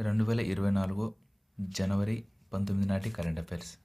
రెండు వేల ఇరవై నాలుగు జనవరి పంతొమ్మిది నాటి కరెంట్ అఫైర్స్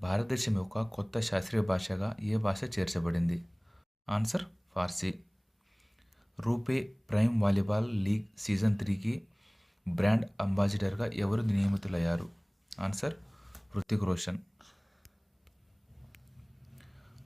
భారతదేశం యొక్క కొత్త శాస్త్రీయ భాషగా ఏ భాష చేర్చబడింది? Answer Farsi RuPay prime volleyball league season త్రీకి బ్రాండ్ అంబాసిడర్గా ఎవరు నియమితులయ్యారు? Answer Hrithik Roshan.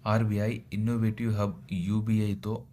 RBI innovative hub యూబీఐతో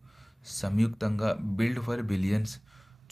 సంయుక్తంగా బిల్డ్ ఫర్ బిలియన్స్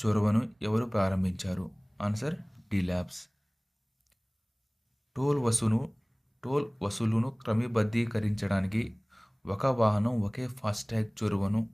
చొరవను ఎవరు ప్రారంభించారు? Answer D labs. టోల్ వసూను టోల్ వసూలును క్రమబద్ధీకరించడానికి ఒక వాహనం ఒకే ఫాస్టాగ్ చొరవను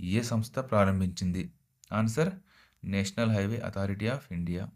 ఏ సంస్థ ప్రారంభించింది? Answer national highway authority of India.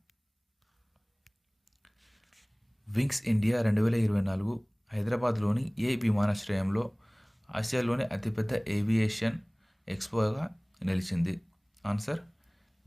Wings India రెండు వేల ఇరవై నాలుగు హైదరాబాద్లోని ఏ విమానాశ్రయంలో ఆసియాలోని అతిపెద్ద ఏవియేషన్ ఎక్స్పోగా నిలిచింది? ఆన్సర్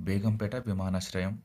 బేగంపేట విమానాశ్రయం.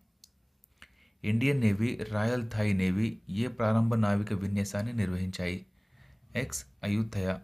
Indian navy royal Thai navy ఏ ప్రారంభ నావిక విన్యాసాన్ని నిర్వహించాయి? Ex Ayutthaya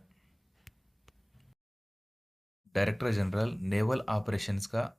director general naval ఆపరేషన్స్గా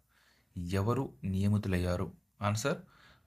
ఎవరు నియమితులయ్యారు? Answer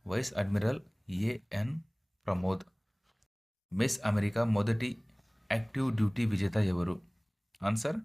vice admiral AN Pramod. Miss America మొదటి యాక్టివ్ డ్యూటీ విజేత ఎవరు? Answer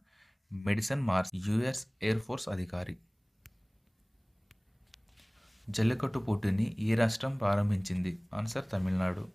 Madison Marsh US air force అధికారి. జల్లికట్టు పోటీని ఏ రాష్ట్రం ప్రారంభించింది. Answer Tamil Nadu.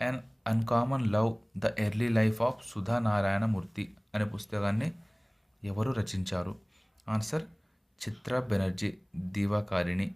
And uncommon love the early life of Sudha Narayana Murthy అనే పుస్తకాన్ని ఎవరు రచించారు? ఆన్సర్ చిత్ర బెనర్జీ దివాకారిణి.